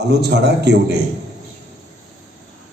আলো ছাড়া কেউ নেই।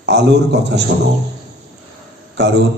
আলোর কথা শোনো, কারণ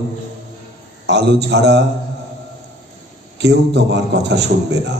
আলো ছাড়া কেউ তোমার কথা শুনবে না।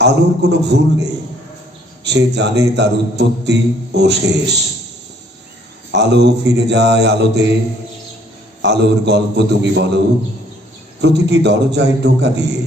আলোর কোনো ভুল নেই, সে জানে তার উৎপত্তি ও শেষ। আলো ফিরে যায় আলোতে, আলোর গল্প তুমি বলো, প্রতিটি দরজায় টোকা দিয়ে।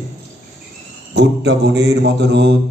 ভুট্টা বনের মতো রোদ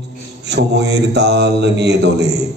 সময়ের তাল নিয়ে দোলে।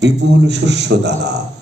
বিপুল শস্য দানা।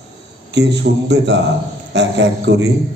কে শুনবে তা এক এক করে?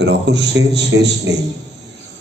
রহস্যের শেষ নেই।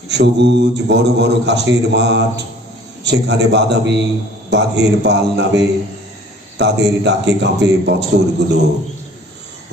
সবুজ বড় বড় ঘাসের মাঠ, সেখানে বাদামি বাঘের পাল নামে। তাদের ডাকে কাঁপে বছরগুলো।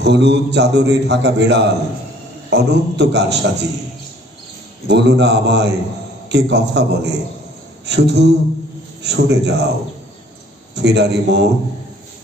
হলুদ চাদরে ঢাকা বেড়াল অনন্ত কার কারসাজি বলো না আমায় কে কথা বলে। শুধু শুনে যাও। ফেরারি মন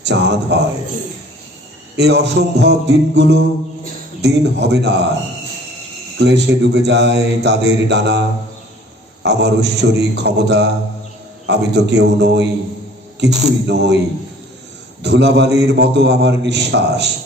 চাঁদ হয়। এ অসম্ভব দিনগুলো দিন হবে না। ক্লেশে ডুবে যায় তাদের ডানা। আমার ঐশ্বরী ক্ষমতা, আমি তো কেউ নই, কিছুই নই। ধুলাবালির মতো আমার নিঃশ্বাস,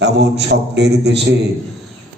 এমন স্বপ্নের দেশে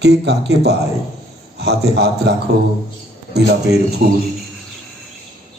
কে কাকে পায়? হাতে হাত রাখো, বিলাপের ফুল।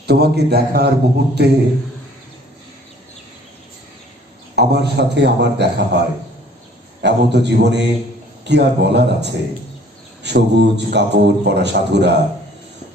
তোমাকে দেখার মুহূর্তে আমার সাথে আমার দেখা হয়। এমন তো জীবনে কি আর বলার আছে? সবুজ কাপড় পরা সাধুরা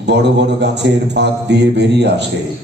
বড় বড় গাছের ফাঁক দিয়ে বেরিয়ে আসে।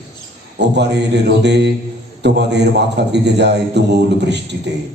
ওপারের রোদে তোমাদের মাথা ভিজে যায় তুমুল বৃষ্টিতে।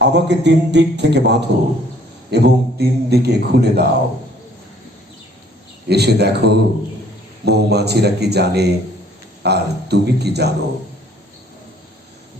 আমাকে তিন দিক থেকে বাঁধো এবং তিন দিকে খুলে দাও। এসে দেখো, মৌমাছিরা কি জানে আর তুমি কি জানো?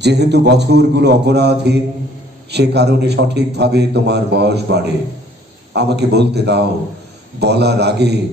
যেহেতু বছরগুলো অপরাধীন সে কারণে সঠিকভাবে তোমার বয়স বাড়ে। আমাকে বলতে দাও, বলার আগে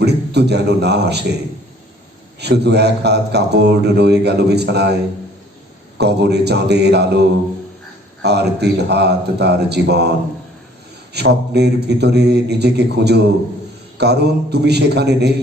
মৃত্যু যেন না আসে। শুধু এক হাত কাপড় রয়ে গেল বিছানায়, কবরে চাঁদের আলো, আর তিন হাত তার জীবন। স্বপ্নের ভিতরে নিজেকে খুঁজো, কারণ তুমি সেখানে নেই।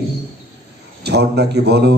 ঝর্ণাকে বলো,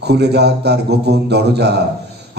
খুলে যাক তার গোপন দরজা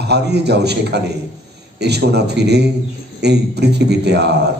হারিয়ে যাও সেখানে। এসো না ফিরে এই পৃথিবীতে আর।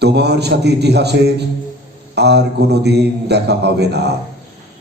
তোমার সাথে ইতিহাসের আর কোনো দিন দেখা হবে না,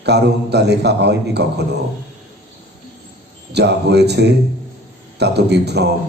কারণ তা লেখা হয়নি কখনো। যা হয়েছে, তা তো বিভ্রম।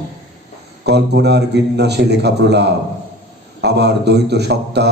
কল্পনার বিন্যাসে লেখা প্রলাপ আমার দ্বৈত সত্তা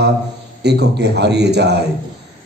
এককে হারিয়ে যায়।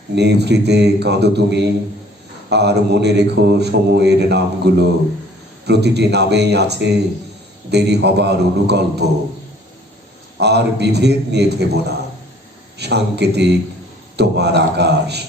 নিভৃতে কাঁদো তুমি আর মনে রেখো সময়ের নামগুলো। প্রতিটি নামেই আছে দেরি হবার অনুকল্প। আর বিভেদ নিয়ে ভেব না। সাংকেতিক তোমার আকাশ।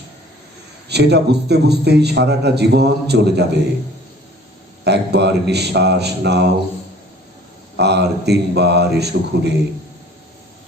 সেটা বুঝতে বুঝতেই সারাটা জীবন চলে যাবে। একবার নিঃশ্বাস নাও, আর তিনবার এসো ঘুরে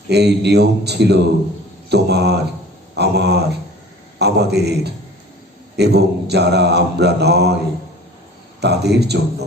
এই নিয়ম ছিল তোমার, আমার, আমাদের। এবং যারা আমরা নয় তাদের জন্য